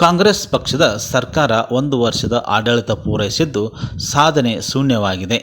ಕಾಂಗ್ರೆಸ್ ಪಕ್ಷದ ಸರ್ಕಾರ ಒಂದು ವರ್ಷದ ಆಡಳಿತ ಪೂರೈಸಿದ್ದು ಸಾಧನೆ ಶೂನ್ಯವಾಗಿದೆ.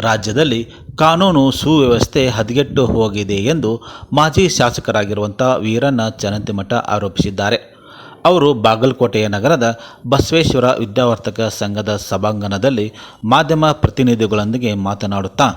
ರಾಜ್ಯದಲ್ಲಿ ಕಾನೂನು ಸುವ್ಯವಸ್ಥೆ ಹದಗೆಟ್ಟು ಹೋಗಿದೆ ಎಂದು ಮಾಜಿ ಶಾಸಕರಾಗಿರುವಂಥ ವೀರಣ್ಣ ಚನಂತಿಮಠ ಆರೋಪಿಸಿದ್ದಾರೆ. ಅವರು ಬಾಗಲಕೋಟೆಯ ನಗರದ ಬಸವೇಶ್ವರ ವಿದ್ಯಾವರ್ತಕ ಸಂಘದ ಸಭಾಂಗಣದಲ್ಲಿ ಮಾಧ್ಯಮ ಪ್ರತಿನಿಧಿಗಳೊಂದಿಗೆ ಮಾತನಾಡುತ್ತಾ,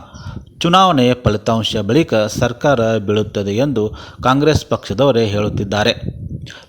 ಚುನಾವಣೆಯ ಫಲಿತಾಂಶ ಬಳಿಕ ಸರ್ಕಾರ ಬೀಳುತ್ತದೆ ಎಂದು ಕಾಂಗ್ರೆಸ್ ಪಕ್ಷದವರೇ ಹೇಳುತ್ತಿದ್ದಾರೆ.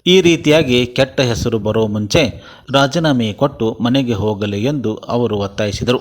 ಈ ರೀತಿಯಾಗಿ ಕೆಟ್ಟ ಹೆಸರು ಬರೋ ಮುಂಚೆ ರಾಜೀನಾಮೆ ಕೊಟ್ಟು ಮನೆಗೆ ಹೋಗಲಿ ಎಂದು ಅವರು ಒತ್ತಾಯಿಸಿದರು.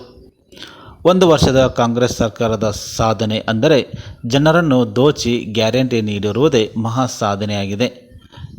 ಒಂದು ವರ್ಷದ ಕಾಂಗ್ರೆಸ್ ಸರ್ಕಾರದ ಸಾಧನೆ ಅಂದರೆ ಜನರನ್ನು ದೋಚಿ ಗ್ಯಾರಂಟಿ ನೀಡಿರುವುದೇ ಮಹಾ ಸಾಧನೆಯಾಗಿದೆ.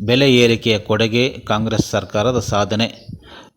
ಬೆಲೆ ಏರಿಕೆಯ ಕೊಡುಗೆ ಕಾಂಗ್ರೆಸ್ ಸರ್ಕಾರದ ಸಾಧನೆ.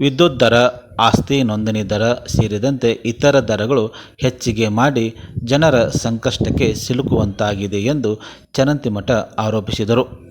ವಿದ್ಯುತ್ ದರ, ಆಸ್ತಿ ನೋಂದಣಿ ದರ ಸೇರಿದಂತೆ ಇತರ ದರಗಳು ಹೆಚ್ಚಿಗೆ ಮಾಡಿ ಜನರ ಸಂಕಷ್ಟಕ್ಕೆ ಸಿಲುಕುವಂತಾಗಿದೆ ಎಂದು ಚನಂತಿಮಠ ಆರೋಪಿಸಿದರು.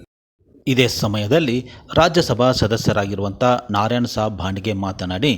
ಇದೇ ಸಮಯದಲ್ಲಿ ರಾಜ್ಯಸಭಾ ಸದಸ್ಯರಾಗಿರುವಂಥ ನಾರಾಯಣ ಸಾಬ್ ಭಾಂಡ್ಗೆ ಮಾತನಾಡಿ,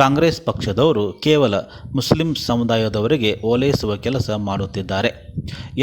ಕಾಂಗ್ರೆಸ್ ಪಕ್ಷದವರು ಕೇವಲ ಮುಸ್ಲಿಂ ಸಮುದಾಯದವರಿಗೆ ಓಲೈಸುವ ಕೆಲಸ ಮಾಡುತ್ತಿದ್ದಾರೆ.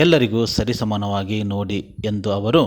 ಎಲ್ಲರಿಗೂ ಸರಿಸಮಾನವಾಗಿ ನೋಡಿ ಎಂದು ಅವರು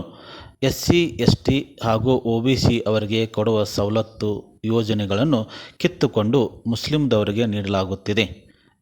ಎಸ್ ಸಿ ಎಸ್ ಟಿ ಹಾಗೂ ಒ ಬಿ ಸಿ ಅವರಿಗೆ ಕೊಡುವ ಸವಲತ್ತು ಯೋಜನೆಗಳನ್ನು ಕಿತ್ತುಕೊಂಡು ಮುಸ್ಲಿಂದವರಿಗೆ ನೀಡಲಾಗುತ್ತಿದೆ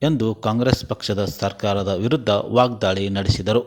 ಎಂದು ಕಾಂಗ್ರೆಸ್ ಪಕ್ಷದ ಸರ್ಕಾರದ ವಿರುದ್ಧ ವಾಗ್ದಾಳಿ ನಡೆಸಿದರು.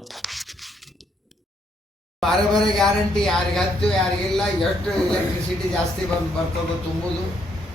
ಬಾರೆ ಬಾರೆ ಗ್ಯಾರಂಟಿ ಯಾರಿಗೆ ಹತ್ತು ಯಾರಿಗಿಲ್ಲ, ಎಷ್ಟು ಎಲೆಕ್ಟ್ರಿಸಿಟಿ ಜಾಸ್ತಿ ಬಂದು ಬರ್ತದೋ ತುಂಬುದು.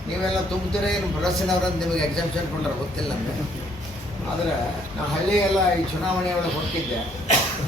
ನೀವೆಲ್ಲ ತುಂಬ್ತೀರ ಏನು? ಬಸ್ಸಿನವ್ರಂತ ನಿಮಗೆ ಎಕ್ಸಾಮ್ಷನ್ ಕೊಟ್ಟರೆ, ಗೊತ್ತಿಲ್ಲ ಆದರೆ ನಾ ಹಳ್ಳಿಯೆಲ್ಲ ಈ ಚುನಾವಣೆ ಒಳಗೆ ಹೋಗಿದ್ದೆ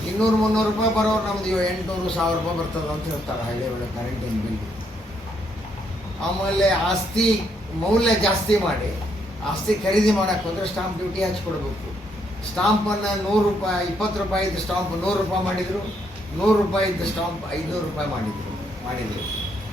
ಇನ್ನೂರು ಮುನ್ನೂರು ರೂಪಾಯಿ ಬರೋರು ನಮ್ದು ಎಂಟುನೂರು, ಸಾವಿರ ರೂಪಾಯಿ ಬರ್ತದೆ ಅಂತ ಹೇಳ್ತಾರೆ ಹಳ್ಳಿ ಒಳಗೆ ಕರೆಂಟಿನ ಬಿಲ್ ಆಮೇಲೆ ಆಸ್ತಿ ಮೌಲ್ಯ ಜಾಸ್ತಿ ಮಾಡಿ, ಆಸ್ತಿ ಖರೀದಿ ಮಾಡೋಕ್ಕೆ ಹೋದರೆ ಸ್ಟಾಂಪ್ ಡ್ಯೂಟಿ ಹಚ್ಕೊಡ್ಬೇಕು ಸ್ಟಾಂಪನ್ನು ನೂರು ರೂಪಾಯಿ, ಇಪ್ಪತ್ತು ರೂಪಾಯಿ ಇದ್ದ ಸ್ಟಾಂಪ್ ನೂರು ರೂಪಾಯಿ ಮಾಡಿದರು. ನೂರು ರೂಪಾಯಿ ಇದ್ದ ಸ್ಟಾಂಪ್ ಐನೂರು ರೂಪಾಯಿ ಮಾಡಿದ್ರು ಮಾಡಿದ್ರು.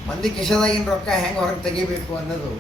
ಮಂದಿ ಕಿಶದಾಗಿನ ರೊಕ್ಕ ಹೆಂಗೆ ಹೊರಗೆ ತೆಗಿಬೇಕು ಅನ್ನೋದು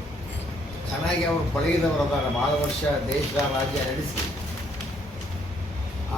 ಚೆನ್ನಾಗಿ ಅವರು ಪಳಗಿದವರು ಅದಾರ ಭಾಳ ವರ್ಷ ದೇಶದ ರಾಜ್ಯ ನಡೆಸಿ.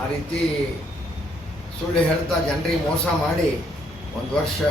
ಆ ರೀತಿ ಸುಳ್ಳು ಹೇಳ್ತಾ ಜನರಿಗೆ ಮೋಸ ಮಾಡಿ ಒಂದು ವರ್ಷ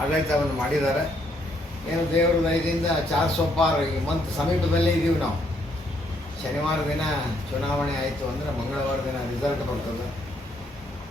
ಆಡಳಿತವನ್ನು ಮಾಡಿದ್ದಾರೆ. ಏನು ದೇವರ ದಯದಿಂದ ಚಾರ್ ಸೊಪ್ಪಾರು ಈ ಮಂತ್ ಸಮೀಪದಲ್ಲೇ ಇದ್ದೀವಿ ನಾವು. ಶನಿವಾರ ದಿನ ಚುನಾವಣೆ ಆಯಿತು ಅಂದರೆ ಮಂಗಳವಾರ ದಿನ ರಿಸಲ್ಟ್ ಬರ್ತದೆ.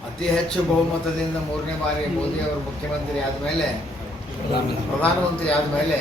ಅತಿ ಹೆಚ್ಚು ಬಹುಮತದಿಂದ ಮೂರನೇ ಬಾರಿ ಮೋದಿ ಅವರು ಮುಖ್ಯಮಂತ್ರಿ ಆದಮೇಲೆ, ಪ್ರಧಾನಮಂತ್ರಿ ಆದಮೇಲೆ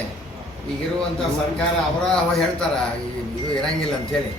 ಈಗಿರುವಂಥ ಸರ್ಕಾರ ಅವರ ಹೇಳ್ತಾರ ಇದು ಇರಂಗಿಲ್ಲ ಅಂಥೇಳಿ.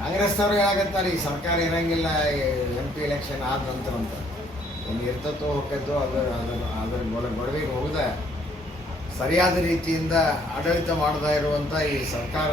ಕಾಂಗ್ರೆಸ್ನವ್ರು ಹೇಳಕತ್ತಾರೆ, ಈ ಸರ್ಕಾರ ಇರಂಗಿಲ್ಲ ಎಂ ಪಿ ಎಲೆಕ್ಷನ್ ಆದ ನಂತರ ಅಂತ. ಒಂದು ಇರ್ತತ್ತೋ ಹೋಗ್ತೋ ಅದರ ಅದರ ಅದರ ಗೊಡ ಗೊಡವೆಗೆ ಹೋಗದ. ಸರಿಯಾದ ರೀತಿಯಿಂದ ಆಡಳಿತ ಮಾಡ್ತಾ ಇರುವಂಥ ಈ ಸರ್ಕಾರ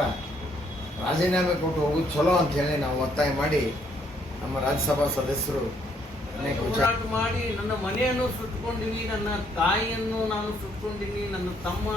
ರಾಜೀನಾಮೆ ಕೊಟ್ಟು ಹೋಗೋದು ಚಲೋ ಹೇಳಿ ನಾವು ಒತ್ತಾಯ ಮಾಡಿ ನಮ್ಮ ರಾಜ್ಯಸಭಾ ಸದಸ್ಯರು ಹೋರಾಟ ಮಾಡಿ ನನ್ನ ಮನೆಯನ್ನು ಸುಟ್ಕೊಂಡಿನಿ ನನ್ನ ತಾಯಿಯನ್ನು ನಾನು ಸುಟ್ಕೊಂಡಿನಿ ನನ್ನ ತಮ್ಮ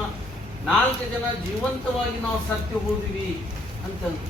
ನಾಲ್ಕು ಜನ ಜೀವಂತವಾಗಿ ನಾವು ಸತ್ಯ ಹೋದಿವಿ ಅಂತಂದ್ರು.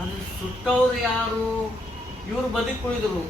ಅದು ಸುಟ್ಟವ್ರು ಯಾರು? ಇವರು ಬದುಕುಳಿದ್ರು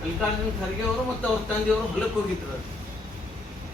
ಮಲ್ಲಿಕಾರ್ಜುನ ಖರ್ಗೆ ಅವರು ಮತ್ತು ಅವ್ರ ತಂದೆಯವರು ಹೊಲಕ್ಕೆ ಹೋಗಿದ್ರು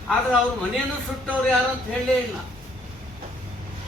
ಆದ್ರೆ ಅವ್ರ ಮನೆಯನ್ನು ಸುಟ್ಟವ್ರು ಯಾರು ಅಂತ ಹೇಳಲೇ ಇಲ್ಲ.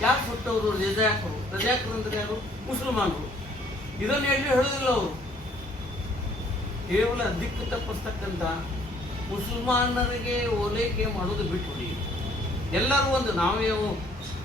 ಯಾರು ಸುಟ್ಟವರು ರಜಾಕರು. ರಜಾಕರು ಅಂದ್ರೆ ಯಾರು? ಮುಸಲ್ಮಾನರು. ಇದನ್ನು ಹೇಳಿ ಹೇಳೋದಿಲ್ಲ ಅವರು. ಕೇವಲ ದಿಕ್ಕು ತಪ್ಪಿಸ್ತಕ್ಕಂಥ ಮುಸಲ್ಮಾನರಿಗೆ ಓಲೈಕೆ ಮಾಡೋದು ಬಿಟ್ಬಿಡಿ ಎಲ್ಲರೂ ಒಂದು ನಾವೇ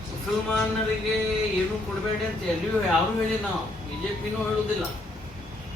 ಮುಸಲ್ಮಾನರಿಗೆ ಏನು ಕೊಡಬೇಡಿ ಅಂತ ಎಲ್ಲಿಯೂ ಯಾರು ಹೇಳಿ ನಾವು ಬಿ ಜೆ ಪಿನೂ ಹೇಳುವುದಿಲ್ಲ.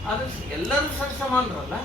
ಆದರೆ ಎಲ್ಲರೂ ಸರಿ ಸಮಾನರಲ್ಲ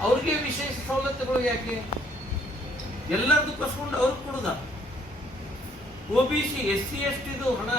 ಅವ್ರಿಗೆ ವಿಶೇಷ ಸವಲತ್ತುಗಳು ಯಾಕೆ? ಎಲ್ಲರದ್ದು ಕಸ್ಕೊಂಡು ಅವ್ರಿಗೆ ಕೊಡುದ? O B C S C S ಟಿದು ಹಣ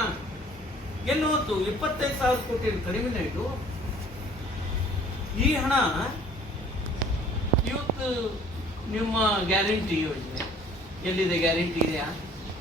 ಎಲ್ಲಿ ಹೋಯ್ತು ಇಪ್ಪತ್ತೈದು ಸಾವಿರ ಕೋಟಿ ಕಡಿಮೆ ಇದು ಈ ಹಣ ಇವತ್ತು ನಿಮ್ಮ ಗ್ಯಾರಂಟಿ ಯೋಜನೆ ಎಲ್ಲಿದೆ? ಗ್ಯಾರಂಟಿ ಇದೆಯಾ?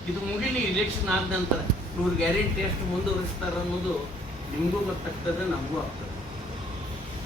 ಇದು ಮುಗಿಲಿ ಇಲೆಕ್ಷನ್ ಆದ ನಂತರ ಇವ್ರು ಗ್ಯಾರಂಟಿ ಎಷ್ಟು ಮುಂದುವರಿಸ್ತಾರೆ ಅನ್ನೋದು ನಿಮಗೂ ಗೊತ್ತಾಗ್ತದೆ, ನಮಗೂ ಆಗ್ತದೆ.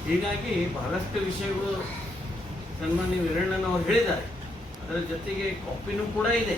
ಹೀಗಾಗಿ ಬಹಳಷ್ಟು ವಿಷಯಗಳು ಸನ್ಮಾನ್ಯ ವೀರಣ್ಣನವರು ಹೇಳಿದ್ದಾರೆ. ಅದರ ಜೊತೆಗೆ ಕಾಪಿನೂ ಕೂಡ ಇದೆ.